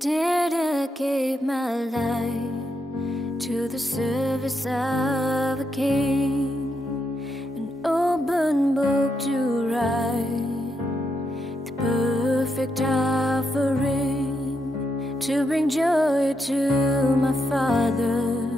dedicate my life to the service of a king, an open book to write, the perfect offering to bring joy to my father,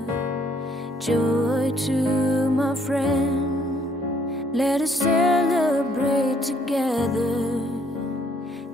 joy to my friend. Let us celebrate together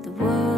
the world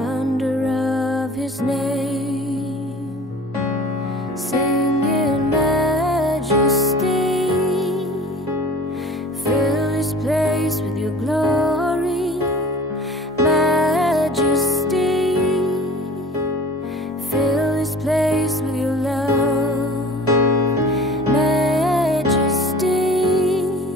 his name.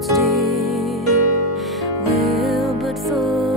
holds will but for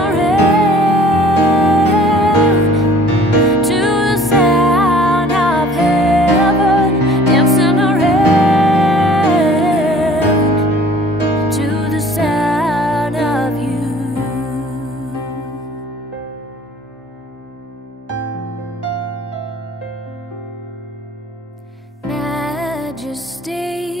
majesty.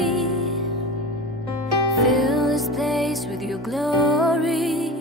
Fill this place with your glory,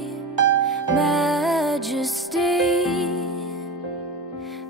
majesty.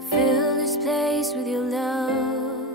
Fill this place with your love,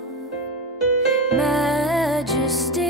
majesty.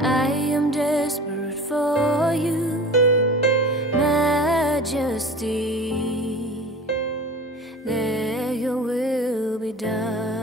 I am desperate for you, majesty. There your will be done.